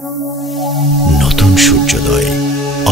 নতুন সূর্যোদয়,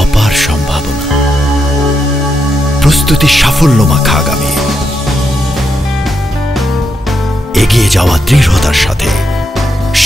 অপার সম্ভাবনা। প্রস্তুতি সাফল্য মাখা আগামী এগিয়ে যাওয়া দৃঢ়তার সাথে,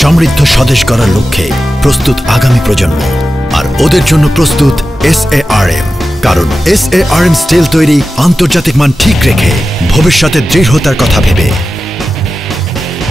সমৃদ্ধ স্বদেশ গড়ার লক্ষ্যে প্রস্তুত আগামী প্রজন্ম। আর ওদের জন্য প্রস্তুত এস এ আর এম কারণ S A R M steel তৈরি আন্তর্জাতিক মান ঠিক রেখে ভবিষ্যতের দৃঢ়তার কথা ভেবে।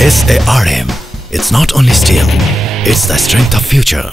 S A R M it's not only steel It's the strength of future.